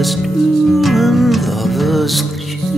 Lovers do and lovers choose.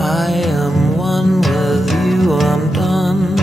I am one with you, I'm done.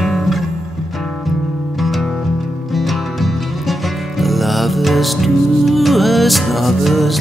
Lovers do as lovers.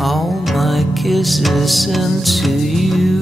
All my kisses sent to you.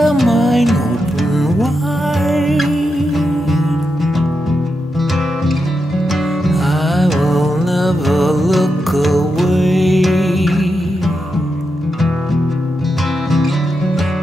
I tear mine open wide. I will never look away.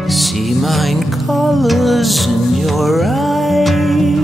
See mine colors in your eyes.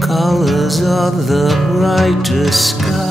Colors of the brightest sky.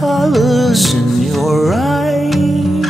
Colors in your eyes.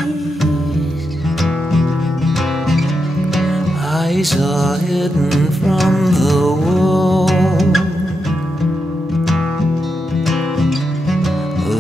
Eyes are hidden from the world.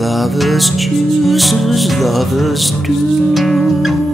Lovers choose as lovers do.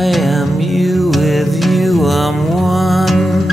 I am you, with you I'm one.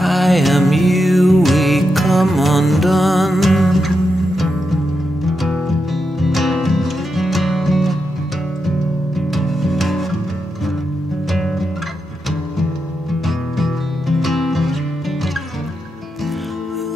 I am you, we come undone.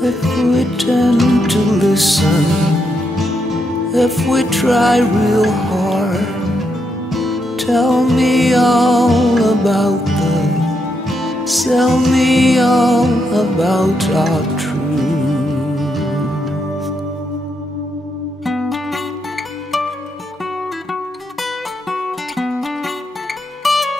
If we tend to listen, if we try real hard, tell me all about the, tell me all about our truth.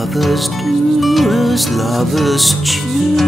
Lovers do as lovers choose.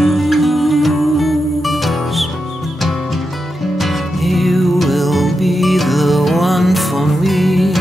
You will be the one for me.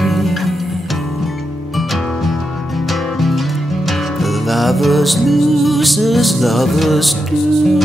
Lovers lose as lovers do.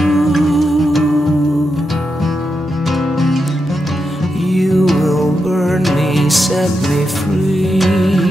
You will burn me, set me free.